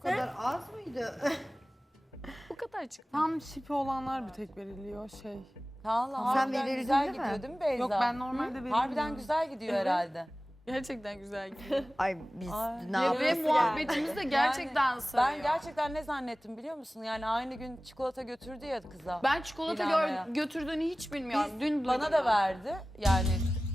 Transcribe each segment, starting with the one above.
Bu kadar az mıydı? Bu kadar çık. Tam şipi olanlar bir tek veriliyor şey. Çağla Sen harbiden verirdin güzel değil mi? gidiyor değil mi Beyza? Yok ben normalde veriyorum. Harbiden güzel gidiyor herhalde. Gerçekten güzel gidiyor. Ay biz Ay. ne Ve yapıyoruz? muhabbetimiz de gerçekten sarıyor. Ben gerçekten ne zannettim biliyor musun? Yani aynı gün çikolata götürdü ya kıza. Ben çikolata gör, götürdüğünü hiç bilmiyorum. Biz- Dün bana da verdi. Yani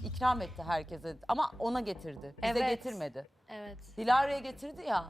ikram etti herkese. Ama ona getirdi. Bize Evet. getirmedi. Evet. Dilara'ya getirdi ya.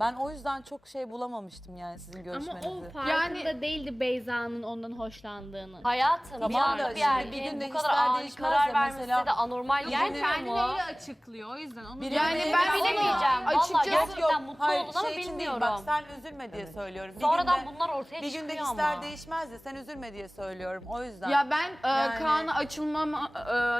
Ben o yüzden çok şey bulamamıştım yani sizin Ama görüşmenizi. o farkında Yani- değildi Beyza'nın ondan hoşlandığını. Hayatım Tamam bir da anda bir şimdi erkeğin bir günde bu kadar hisler ani değişmez karar vermesi mesela. de anormal Yani gelmiyor kendini mu? öyle açıklıyor o yüzden onu Biri Yani ben ama- bilemeyeceğim. Vallahi Açıkçası- gerçekten mutlu Hayır, oldun ama şey için değil, bilmiyorum. Bak sen üzülme diye söylüyorum. Bir Sonradan günde- bunlar ortaya Bir çıkıyor günde ama. hisler değişmez de sen üzülme diye söylüyorum. O yüzden. Ya ben e, Yani- Kaan'a açılmama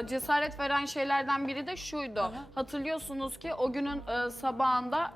e, cesaret veren şeylerden biri de şuydu. Hatırlıyorsunuz ki o günün e, sabahında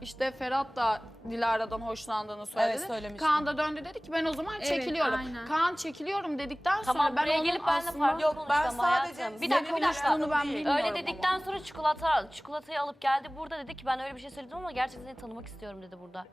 e, işte Ferhat da Dilara'dan hoşlandığını söyledi. Evet, söylemiştim. Kaan da döndü dedi ki ben o zaman Evet, çekiliyorum. aynen. Kaan çekiliyorum dedikten sonra Tamam ben buraya onun gelip benimle aslında farklı Yok, ben konuştum sadece hayatım. Bir dakika bir dakika. konuştuğunu ben bilmiyorum Öyle dedikten ama. sonra çikolata çikolatayı alıp geldi burada dedi ki ben öyle bir şey söyledim ama gerçekten seni tanımak istiyorum dedi burada.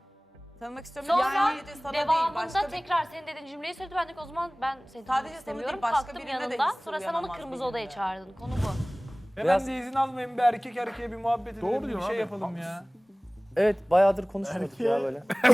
Tanımak istiyorum. Sonra yani sadece sana değil, devamında başka bir- tekrar senin dediğin cümleyi söyledi. Ben de ki o zaman ben seni tanımak sana istemiyorum. değil, başka Kalktım birine de yanından. hissi Sonra sen onu uyanamaz kırmızı odaya çağırdın. Konu bu. Hemen Biraz- de izin almayın bir erkek erkeğe bir muhabbet edelim, Doğru bir diyorsun şey abi. yapalım ya. Evet bayağıdır konuşmuyorduk ya böyle.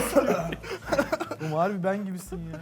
Oğlum harbi ben gibisin ya.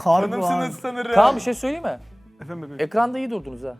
harbi Hanımsınız abi. sanırım. Kaan bir şey söyleyeyim mi? Efendim bebeğim. Ekranda iyi durdunuz ha.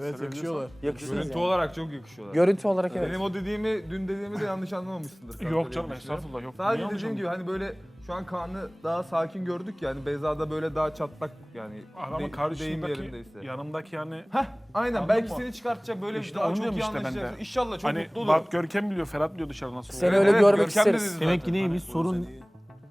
Evet yakışıyorlar. Yakıştınız Görüntü yani. olarak çok yakışıyorlar. Görüntü olarak evet. Benim o dediğimi, dün dediğimi de yanlış anlamamışsındır. sen Yok canım düşünüyorum. estağfurullah yok. Sadece Niye yanlış dediğim gibi hani böyle şu an Kaan'ı daha sakin gördük yani Beyza'da böyle daha çatlak yani Ama de- deyim karşımdaki, yerindeyse. yanımdaki yani Heh, aynen Anladın belki mı? seni çıkartacak böyle İşte daha onu çok diyorum iyi işte ben de. anlaşacaksın. İnşallah çok hani mutlu olur. bak Görkem biliyor, Ferhat biliyor dışarı nasıl Seni oluyor. öyle Evet, görmek Görkem de isteriz. dedi Demek zaten. ki neymiş sorun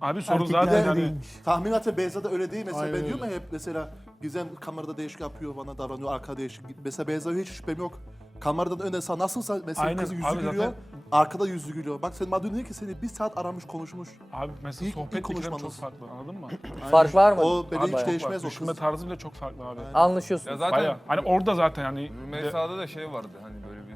Abi sorun zaten Erkekler hani değilmiş. Tahmin hatta Beyza da öyle değil. Mesela Aynen ben diyorum ya hep mesela Gizem kamerada değişik yapıyor, bana davranıyor, arka değişik. Mesela Beyza'ya hiç şüphem yok. Kameradan önde sa- nasılsa mesela Aynen, kızı yüzü abi gülüyor, zaten- arkada yüzü gülüyor. Bak sen madem dedi ki seni bir saat aramış konuşmuş. abi mesela İlk- sohbet ilk fikirlerim çok konuşmanız. farklı anladın mı? Fark var mı? O beni Abi, hiç bayağı. değişmez o Düşünme kız. tarzı bile çok farklı abi. Anlaşıyorsun. Ya zaten Baya. Hani orada zaten hani Rümeysa'da da şey vardı hani böyle bir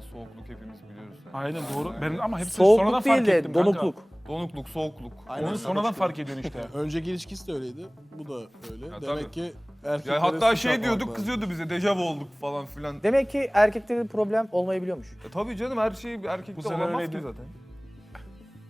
soğukluk hepimiz biliyoruz. Yani. Aynen doğru. Ben ama hepsini sonradan Soğukluk fark değil de ettim kanka. donukluk. Donukluk, soğukluk. Aynen. Onu sonradan fark ediyorsun işte. Önceki ilişkisi de öyleydi. Bu da öyle. Ya Demek tabii. ki erkeklere Ya hatta suç şey yapmak diyorduk lazım. kızıyordu bize dejavu olduk falan filan. Demek ki erkeklerde problem olmayabiliyormuş. E tabii canım her şey bir erkekte Bu sefer olamaz öyleydi. ki zaten.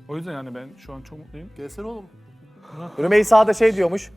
O yüzden yani ben şu an çok mutluyum. Gelsene oğlum. Rümeysa da şey diyormuş.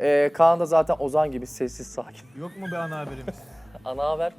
E, Kaan da zaten Ozan gibi sessiz sakin. Yok mu be ana haberimiz? Ana haber.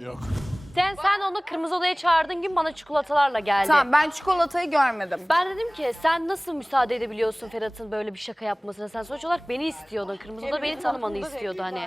Yok. Sen sen onu kırmızı odaya çağırdığın gün bana çikolatalarla geldi. Tamam ben çikolatayı görmedim. Ben dedim ki sen nasıl müsaade edebiliyorsun Ferhat'ın böyle bir şaka yapmasına? Sen sonuç olarak beni istiyordun. Kırmızı oda beni tanımanı istiyordu hani.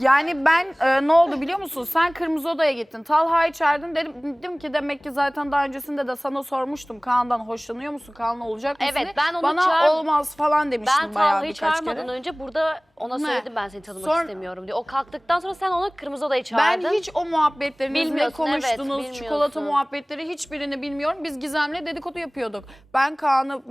Yani ben e, ne oldu biliyor musun? Sen Kırmızı Oda'ya gittin. Talha'yı çağırdın. Dedim, dedim ki demek ki zaten daha öncesinde de sana sormuştum. Kaan'dan hoşlanıyor musun? Kaan'la olacak mısın? Evet, diye. ben onu Bana çağır- olmaz falan demiştin Ben bayağı Talha'yı birkaç çağırmadan kere. önce burada ona söyledim ben seni tanımak Sonra- istemiyorum diye. O kalktıktan sonra sen onu kırmızı odaya Ben çağırdın. hiç o muhabbetlerinizi ne Bilmiyorsun, evet, konuştunuz, bilmiyorsun. çikolata muhabbetleri hiçbirini bilmiyorum. Biz Gizem'le dedikodu yapıyorduk. Ben Kaan'ı Ama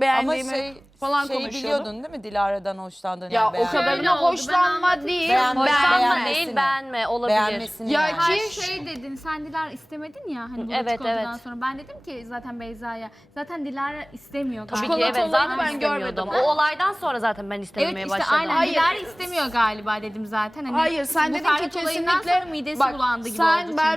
beğendiğimi şey, falan şeyi konuşuyordum. biliyordun değil mi Dilara'dan hoşlandığını? Ya o kadarına Öyle oldu, ben hoşlanma değil. Beğen- Hoşlanma beğenmesini. değil beğenme olabilir. Beğenmesini Ya yani. ki- Her Hiç- şey dedin, sen Dilara istemedin ya hani bu Evet, çikolatadan evet. sonra. Ben dedim ki zaten Beyza'ya, zaten Dilara istemiyor Tabii ki. Çikolata evet olayını zaten ben istemiyordum. görmedim. O olaydan sonra zaten ben Evet istememeye işte başladım. aynen Hayır. Dilara istemiyor galiba dedim zaten. Hani Hayır sen bu dedin ki Ferhat olayından kesinlikle sonra midesi bak bulandı gibi sen oldu ben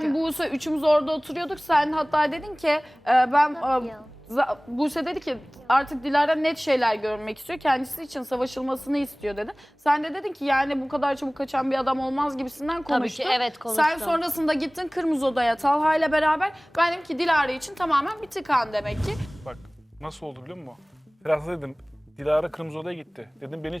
çünkü. Buse üçümüz orada oturuyorduk sen hatta dedin ki e, ben e, za- Buse dedi ki artık Dilara net şeyler görmek istiyor kendisi için savaşılmasını istiyor dedi. Sen de dedin ki yani bu kadar çabuk kaçan bir adam olmaz gibisinden konuştun. ki evet konuştum. Sen sonrasında gittin Kırmızı Oda'ya Talha ile beraber ben dedim ki Dilara için tamamen bir tıkan demek ki. Bak nasıl oldu biliyor musun? Biraz dedim Dilara Kırmızı Oda'ya gitti. Dedim beni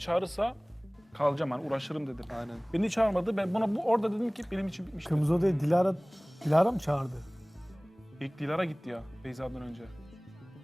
çağırırsa kalacağım hani uğraşırım dedim. Aynen. Beni çağırmadı. Ben buna bu orada dedim ki benim için bitmişti. Kırmızı odaya Dilara, Dilara mı çağırdı? İlk Dilara gitti ya Beyza'dan önce.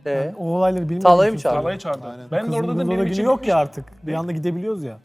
E, O olayları bilmiyorum. Talha'yı mı çağırdı? Tarlayı çağırdı. Aynen. Ben de orada dedim benim için yok ya artık. Bir anda gidebiliyoruz ya.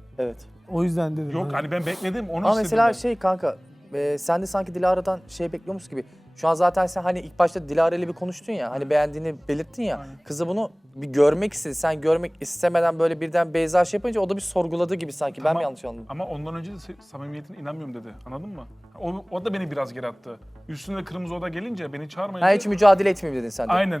evet. O yüzden dedim. Yok hani ben bekledim onu Ama istedim mesela ben. şey kanka e, sen de sanki Dilara'dan şey bekliyormuş gibi Şu an zaten sen hani ilk başta Dilara ile bir konuştun ya. Hani beğendiğini belirttin ya. Kızı bunu bir görmek istedi. Sen görmek istemeden böyle birden Beyza şey yapınca o da bir sorguladı gibi sanki. Ben mi yanlış anladım? Ama ondan önce de se- samimiyetine inanmıyorum dedi. Anladın mı? O, o da beni biraz geri attı. Üstüne kırmızı oda gelince beni çağırmayınca... Ha hiç mücadele etmeyeyim dedin sen de. Aynen.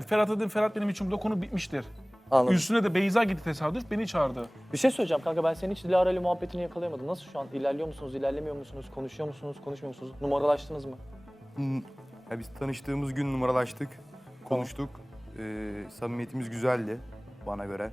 Ferhat dedim, Ferhat benim için burada konu bitmiştir. Anladım. Üstüne de Beyza gitti tesadüf, beni çağırdı. Bir şey söyleyeceğim kanka ben senin hiç Dilara ile muhabbetini yakalayamadım. Nasıl şu an? İlerliyor musunuz, ilerlemiyor musunuz? Konuşuyor musunuz, konuşmuyor musunuz? Numaralaştınız mı? Ya biz tanıştığımız gün numaralaştık, konuştuk. Ee, samimiyetimiz güzeldi bana göre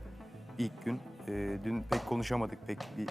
ilk gün. Ee, dün pek konuşamadık, pek bir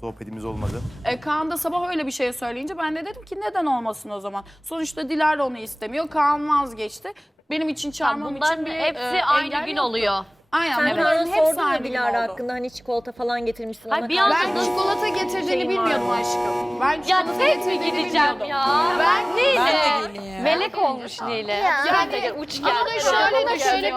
sohbetimiz olmadı. E, Kaan da sabah öyle bir şey söyleyince ben de dedim ki neden olmasın o zaman. Sonuçta Dilara onu istemiyor. Kaan vazgeçti. Benim için çağırmam için Bunların bir hepsi e, aynı gün yok. oluyor. Aynen. Sen bunların Kaan'a hepsi sordun aynı gün Dilara oldu. hakkında hani çikolata falan getirmişsin. Ay, ona bir karşı- anda Ben çikolata getirdiğini bilmiyordum aşkım. Ben Ya çikolata tek mi getirdiğini gideceğim bilmiyordum. ya? Ben Nile. Melek olmuş Nile. Yani uç Ama da şöyle de şöyle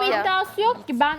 bir iddiası yok ki ben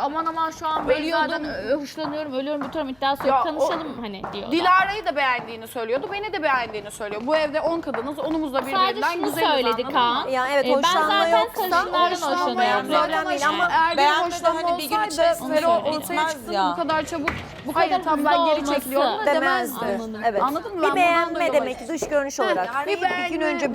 aman aman şu an Beyza'dan ö- hoşlanıyorum, ölüyorum, bitiyorum iddiası Ya yok. o- Tanışalım hani diyor. Dilara'yı da beğendiğini söylüyordu. Beni de beğendiğini söylüyor. Bu evde 10 kadınız. Onumuz da Sadece birbirinden şunu güzeliz söyledi anladın Kaan. mı? Yani evet E, ben hoşlanma zaten yoksa Hoşlanma hoşlanıyorum. yok. Problem değil Zaten ama eğer bir beğenmedi, hoşlanma hani bir gün olsaydı içerisinde Fero ortaya Demez çıktı ya. bu kadar çabuk. Bu Hayır kadar tam hızlı ben geri çekiliyorum demezdi. Evet. Anladın mı? Ben Bir buradan beğenme yola demek dış görünüş olarak. bir bir gün beğenme önce vardı,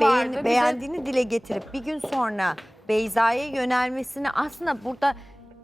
beğen- bir de- beğendiğini dile getirip bir gün sonra Beyza'ya yönelmesini aslında burada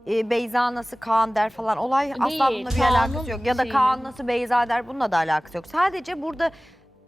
e, Beyza nasıl Kaan der falan olay asla bununla bir Kaan'ın alakası yok. Ya da şeyine. Kaan nasıl Beyza der bununla da alakası yok. Sadece burada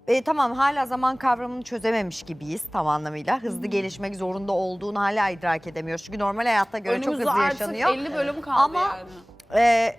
e, tamam hala zaman kavramını çözememiş gibiyiz tam anlamıyla. Hızlı gelişmek zorunda olduğunu hala idrak edemiyoruz. Çünkü normal hayatta göre çok Önümüzde hızlı artık yaşanıyor. 50 bölüm kaldı Ama- yani. Ee,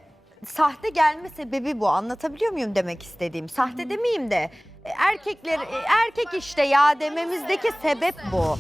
sahte gelme sebebi bu. Anlatabiliyor muyum demek istediğim? Sahte demeyeyim de e, erkekler e, erkek işte ya dememizdeki sebep bu.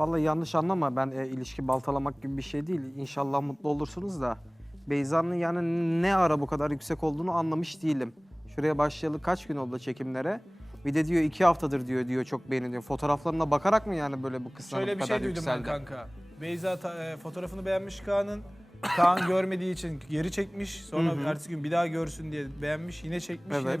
Vallahi yanlış anlama ben e, ilişki baltalamak gibi bir şey değil. İnşallah mutlu olursunuz da. Beyza'nın yani ne ara bu kadar yüksek olduğunu anlamış değilim. Şuraya başlayalı kaç gün oldu çekimlere? Bir de diyor iki haftadır diyor diyor çok beğeniyor. Fotoğraflarına bakarak mı yani böyle bu kısa Şöyle bu bir kadar şey duydum ben yükseldi? kanka. Beyza ta- e, fotoğrafını beğenmiş Kaan'ın. Kaan görmediği için geri çekmiş. Sonra Hı hı. ertesi gün bir daha görsün diye beğenmiş. Yine çekmiş yine Evet.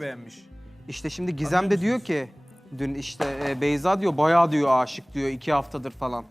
beğenmiş. İşte şimdi Gizem de diyor ki dün işte e, Beyza diyor bayağı diyor aşık diyor iki haftadır falan.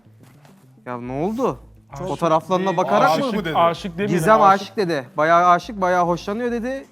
Ya ne oldu? Aşık Fotoğraflarına değil. bakarak aşık, mı? Aşık demeyelim. Gizem aşık dedi. Bayağı aşık, bayağı hoşlanıyor dedi.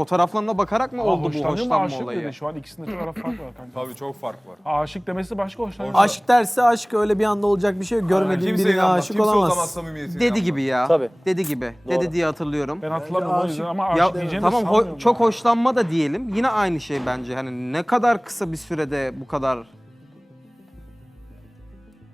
Fotoğraflarına bakarak mı oldu bu hoşlanma aşık olayı? dedi. Şu an ikisinde çok ara fark var kanka. Tabii çok fark var. Aşık demesi başka, hoşlanıyor. Aşk derse aşk öyle bir anda olacak bir şey yok. Görmediğin birine aşık olamaz. Dedi gibi ya. Tabii. Dedi gibi. Doğru. Dedi diye hatırlıyorum. Ben hatırlamıyorum o yüzden ama aşık Ya diyeceğini tamam ho- sanmıyorum çok hoşlanma da diyelim. Yine aynı şey bence. Hani ne kadar kısa bir sürede bu kadar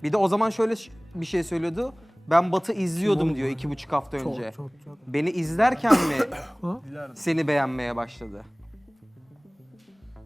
Bir de o zaman şöyle ş- bir şey söylüyordu. Ben Batı izliyordum diyor iki buçuk hafta önce. Çok çok çok. Beni izlerken mi seni beğenmeye başladı?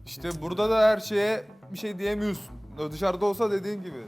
İşte burada da her şeye bir şey diyemiyorsun. Dışarıda olsa dediğin gibi.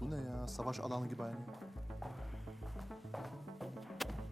Bu ne ya? Savaş alanı gibi aynı.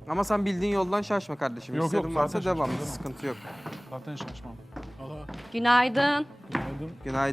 Ama sen bildiğin yoldan şaşma kardeşim. Yok, yok, İstediğin varsa zaten devam. Sıkıntı yok. Zaten şaşmam. Günaydın. Günaydın. Günaydın.